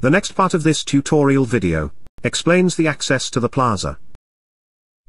The next part of this tutorial video explains the access to the plaza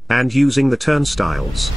and using the turnstiles.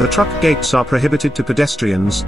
The truck gates are prohibited to pedestrians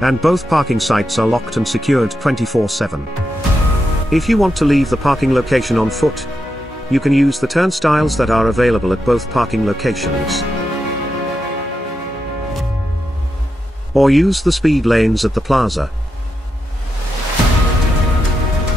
and both parking sites are locked and secured 24-7. If you want to leave the parking location on foot, you can use the turnstiles that are available at both parking locations. Or use the speed lanes at the plaza.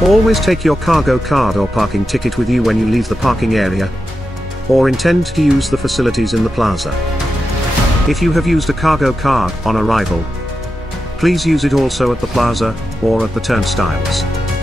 Always take your cargo card or parking ticket with you when you leave the parking area, or intend to use the facilities in the plaza. If you have used a cargo card on arrival, please use it also at the plaza, or at the turnstiles.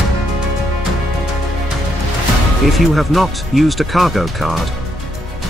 If you have not used a cargo card,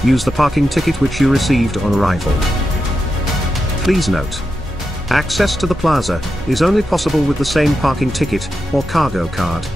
use the parking ticket which you received on arrival. Please note, Access to the plaza is only possible with the same parking ticket or cargo card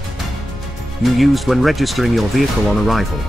you used when registering your vehicle on arrival.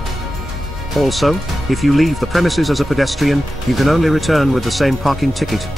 Also, if you leave the premises as a pedestrian, you can only return with the same parking ticket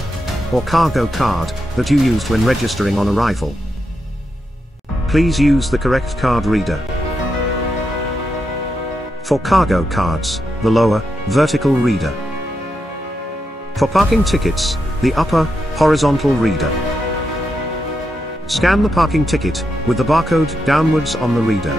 or cargo card that you used when registering on arrival. Please use the correct card reader. For cargo cards, the lower, vertical reader. For parking tickets, the upper, horizontal reader. Scan the parking ticket, with the barcode downwards on the reader.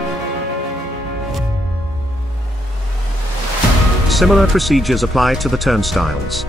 Similar procedures apply to the turnstiles.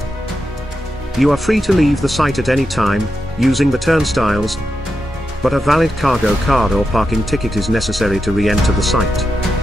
You are free to leave the site at any time, using the turnstiles, but a valid cargo card or parking ticket is necessary to re-enter the site.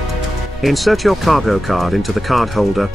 Insert your cargo card into the card holder,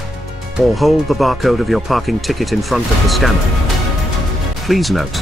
or hold the barcode of your parking ticket in front of the scanner. Please note.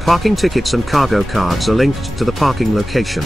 Parking tickets and cargo cards are linked to the parking location.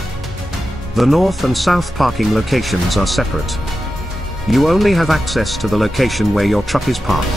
The north and south parking locations are separate. You only have access to the location where your truck is parked.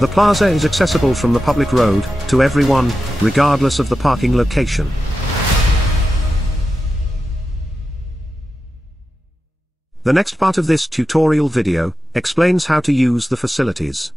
The plaza is accessible from the public road, to everyone, regardless of the parking location. The next part of this tutorial video, explains how to use the facilities.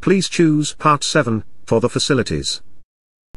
Please choose Part 7, for the facilities.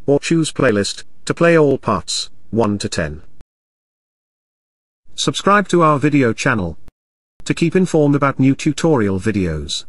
Or choose Playlist, to play all parts, 1 to 10. Subscribe to our video channel. To keep informed about new tutorial videos.